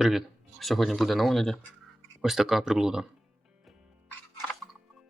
Привіт! Сьогодні буде на огляді ось така приблуда.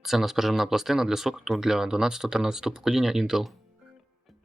Це в нас пережимна пластина для сокету для 12-13 покоління Intel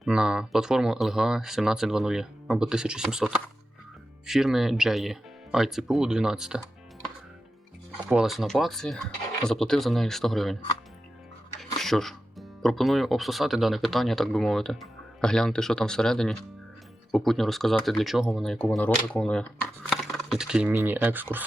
на платформу LGA 1720 або 1700 фірми JE iCPU 12. Купувалася вона по акції, заплатив за неї 100 гривень. Що ж, пропоную обсусати дане питання, так би мовити, глянути, що там всередині, попутно розказати, для чого вона, яку вона роль виконує і такий міні-екскурс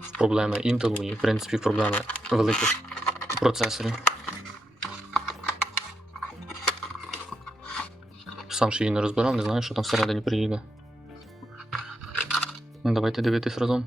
в проблеми Intel і, в принципі, проблеми великих процесорів. Сам ще її не розбирав, не знаю, що там всередині приїде. Ну, Давайте дивитись разом.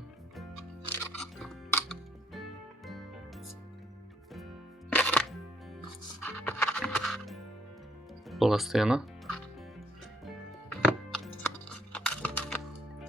Пластина.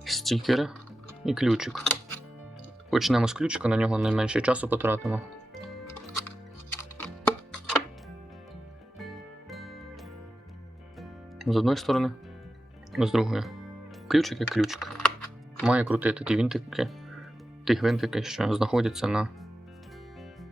Стікери і ключик. Почнемо з ключика, на нього найменше часу потратимо. З одної сторони, з другої. Ключик як ключик. Має крутити ті вінтики, ті гвинтики, що знаходяться на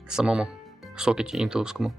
самому сокеті інтеловському.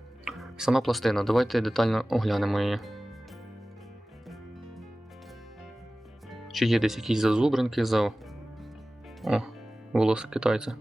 Сама пластина. Давайте детально оглянемо її. Чи є десь якісь зазубринки за. О, волосся китайця.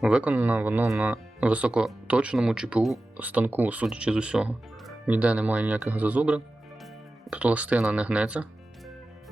Виконано воно на високоточному ЧПУ станку, судячи з усього. Ніде немає ніяких зазубрин. Пластина не гнеться.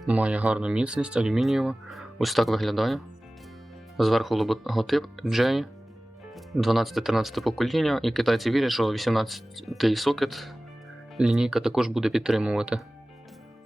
Має гарну міцність, алюмінієва. Ось так виглядає. Зверху логотип J 12-13 покоління, і китайці вірять, що 18-й сокет лінійка також буде підтримувати.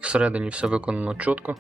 Всередині все виконано чітко.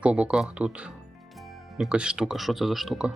По боках тут якась штука. Що це за штука?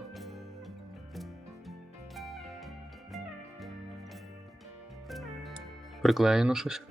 Приклеєно щось.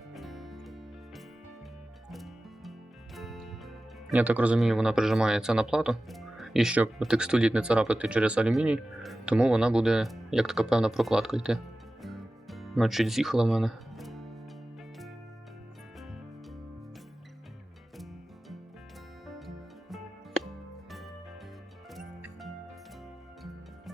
Я так розумію, вона прижимається на плату. І щоб текстиліт не царапати через алюміній, тому вона буде як така певна прокладка йти. Вона з'їхала в мене.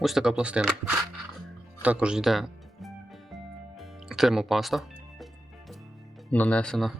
Ось така пластина. Також йде термопаста нанесена.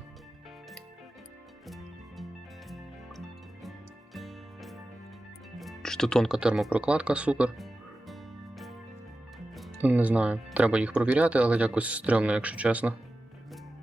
Чи тонка термопрокладка, супер. Не знаю, треба їх провіряти, але якось стрьомно, якщо чесно.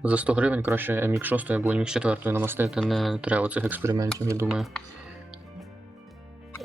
За 100 гривень краще MX6 або MX4 намастити не треба цих експериментів, я думаю.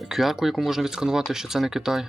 QR-ку, яку можна відсканувати, що це не Китай.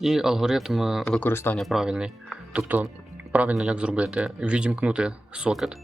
І алгоритм використання правильний. Тобто, правильно як зробити: відімкнути сокет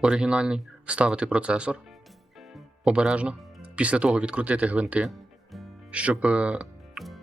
оригінальний, вставити процесор обережно, після того відкрутити гвинти щоб е,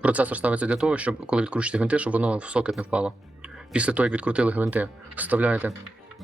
процесор ставиться для того, щоб коли відкручуєте гвинти, щоб воно в сокет не впало. Після того, як відкрутили гвинти, вставляєте,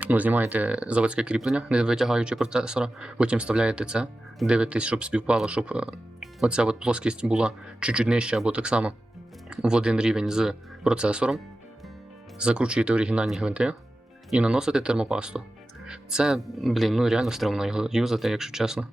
ну, знімаєте заводське кріплення, не витягаючи процесора, потім вставляєте це, дивитесь, щоб співпало, щоб е, оця от плоскість була чуть-чуть нижча або так само в один рівень з процесором. Закручуєте оригінальні гвинти і наносите термопасту. Це, блін, ну реально стрімно його юзати, якщо чесно.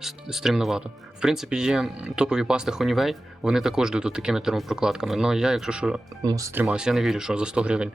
С- Стрімновато. В принципі, є топові пасти Honeyway, вони також йдуть такими термопрокладками. Ну я, якщо що, ну, стримаюся, я не вірю, що за 100 гривень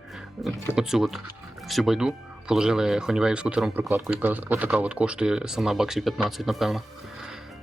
оцю от всю байду положили Honeyway'івську термопрокладку, яка отака от коштує сама баксів 15, напевно.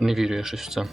Не вірю я щось в це.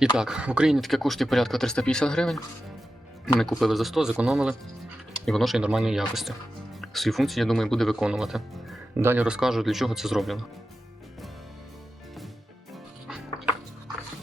І так, в Україні таке коштує порядка 350 гривень. Ми купили за 100, зекономили, і воно ще й нормальної якості. Свої функції, я думаю, буде виконувати. Далі розкажу, для чого це зроблено.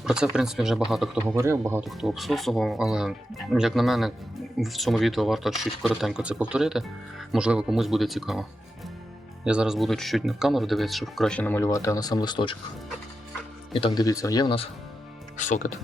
Про це, в принципі, вже багато хто говорив, багато хто обсусував, але, як на мене, в цьому відео варто чуть коротенько це повторити. Можливо, комусь буде цікаво. Я зараз буду чуть-чуть не камеру дивитися, щоб краще намалювати, а на сам листочок. І так, дивіться, є в нас сокет.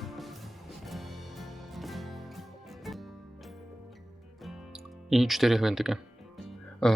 І 4 гвинтики. Е,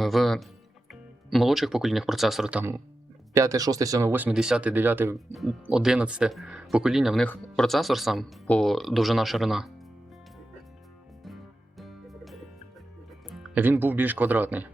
В молодших поколіннях процесора там 5, 6, 7, 8, 10, 9, 11 покоління в них процесор сам по довжина ширина. Він був більш квадратний.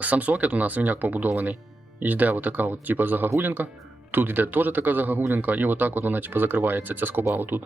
Сам сокет у нас він як побудований. Йде отака от, типу, загагулінка. Тут йде теж така загагулінка, і отак от вона типу, закривається, ця скоба отут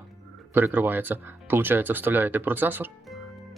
перекривається. Получається, вставляєте процесор.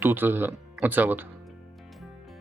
Тут е, оця от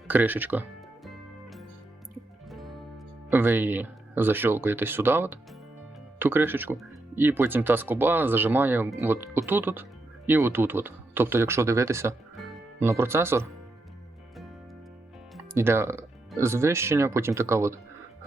кришечка. Ви її защелкуєте сюди. от ту кришечку, і потім та скоба зажимає от, отут от, і отут. От. Тобто, якщо дивитися на процесор, йде звищення, потім така от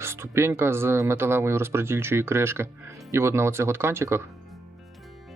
ступенька з металевої розподільчої кришки. І от на оцих от кантиках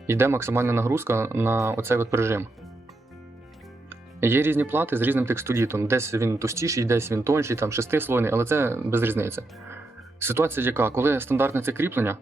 йде максимальна нагрузка на оцей от прижим. Є різні плати з різним текстолітом. Десь він товстіший, десь він тонший, там шестислойний, але це без різниці. Ситуація яка, коли стандартне це кріплення,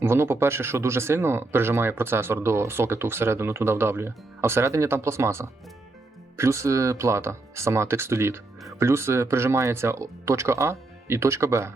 воно, по-перше, що дуже сильно прижимає процесор до сокету всередину туди вдавлює, а всередині там пластмаса. Плюс е, плата, сама текстоліт. Плюс е, прижимається точка А і точка Б.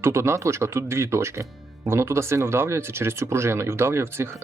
Тут одна точка, тут дві точки. Воно туди сильно вдавлюється через цю пружину і вдавлює в цих,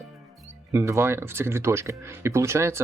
два, в цих дві точки. І виходить,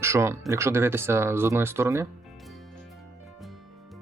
що якщо дивитися з одної сторони,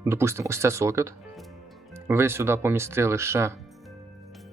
допустимо, ось це сокет. Ви сюди помістили ще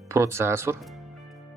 процесор.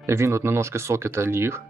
Він от на ножки сокета ліг.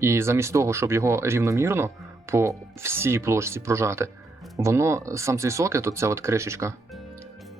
І замість того, щоб його рівномірно по всій площі прожати, воно сам цей сокет, оця от кришечка,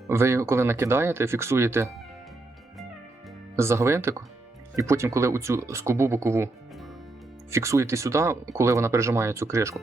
ви коли накидаєте, фіксуєте за гвинтик, і потім, коли оцю скобу бокову фіксуєте сюди, коли вона пережимає цю кришку,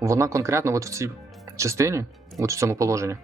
вона конкретно от в цій частині, от в цьому положенні,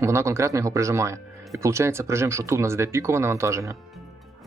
вона конкретно його прижимає. І виходить прижим, що тут у нас йде пікове навантаження,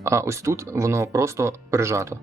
а ось тут воно просто прижато.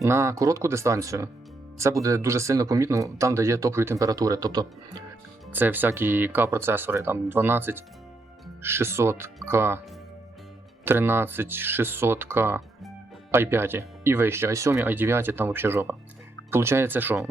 На коротку дистанцію це буде дуже сильно помітно там, де є топові температури. Тобто це всякі К-процесори, там 12 600К, 13 600К, i5 і вище, i7, i9, там взагалі жопа. Получається, що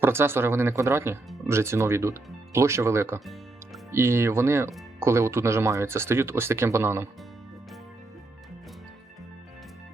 процесори вони не квадратні, вже ці нові йдуть, площа велика. І вони, коли отут нажимаються, стають ось таким бананом.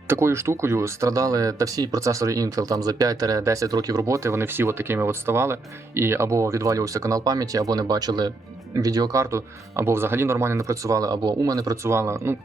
Такою штукою страдали та всі процесори Intel там за 5-10 років роботи, вони всі от такими от ставали, і або відвалювався канал пам'яті, або не бачили відеокарту, або взагалі нормально не працювали, або ума не працювала. Ну,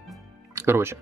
коротше.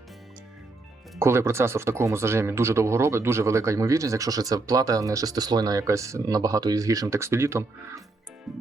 Коли процесор в такому зажимі дуже довго робить, дуже велика ймовірність, якщо ще це плата не шестислойна, якась набагато із гіршим текстолітом,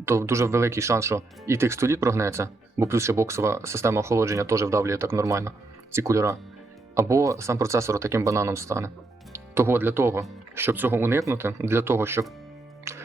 то дуже великий шанс, що і текстоліт прогнеться, бо плюс ще боксова система охолодження теж вдавлює так нормально ці кольора. Або сам процесор таким бананом стане. Того для того, щоб цього уникнути, для того, щоб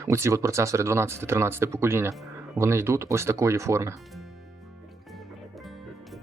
у ці от процесори 12-13 покоління вони йдуть ось такої форми.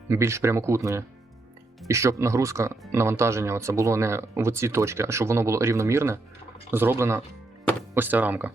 Більш прямокутної. І щоб нагрузка навантаження оце було не в ці точки, а щоб воно було рівномірне, зроблена ось ця рамка.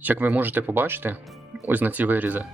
Як ви можете побачити, ось на ці вирізи,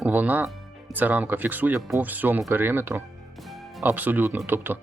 вона, ця рамка фіксує по всьому периметру абсолютно. Тобто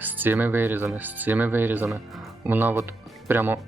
з цими вирізами, з цими вирізами, вона от прямо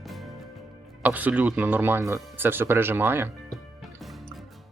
абсолютно нормально це все пережимає.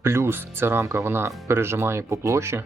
Плюс ця рамка вона пережимає по площі.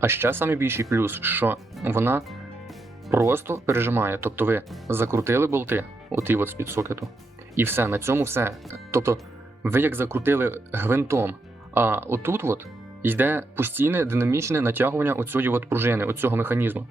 А ще найбільший плюс, що вона просто пережимає. Тобто ви закрутили болти, оті от з-під сокету, і все, на цьому все. Тобто, ви як закрутили гвинтом, а отут от йде постійне динамічне натягування оцієї от пружини, оцього механізму.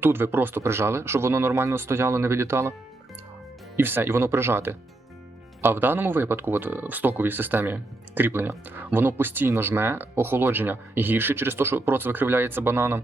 Тут ви просто прижали, щоб воно нормально стояло, не вилітало. І все, і воно прижате. А в даному випадку, от в стоковій системі кріплення, воно постійно жме, охолодження гірше через те, що проц викривляється бананом.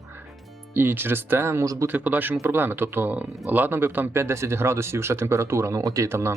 І через те можуть бути в подальшому проблеми. Тобто, ладно би там 5-10 градусів ще температура, ну окей, там на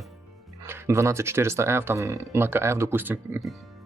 12400F, там на КФ, допустим,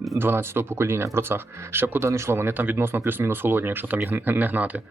12-го покоління процах. Ще б куди не йшло, вони там відносно плюс-мінус холодні, якщо там їх не гнати.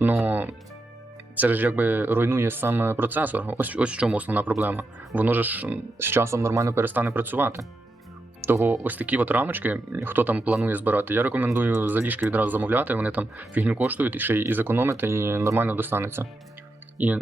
Но це ж якби руйнує сам процесор. Ось ось в чому основна проблема. Воно ж з часом нормально перестане працювати. Того ось такі от рамочки, хто там планує збирати, я рекомендую заліжки відразу замовляти, вони там фігню коштують і ще й зекономити, і нормально достанеться. І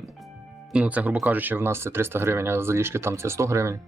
ну, це, грубо кажучи, в нас це 300 гривень, а заліжки там це 100 гривень.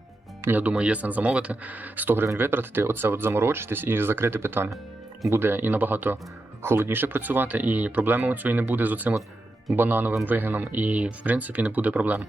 Я думаю, є сенс замовити, 100 гривень витратити, оце от заморочитись і закрити питання. Буде і набагато холодніше працювати, і проблеми у цієї не буде з оцим от банановим вигином, і в принципі не буде проблем.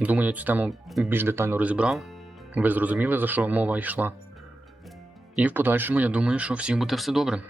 Думаю, я цю тему більш детально розібрав. Ви зрозуміли, за що мова йшла. І в подальшому я думаю, що всім буде все добре.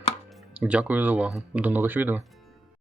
Дякую за увагу. До нових відео.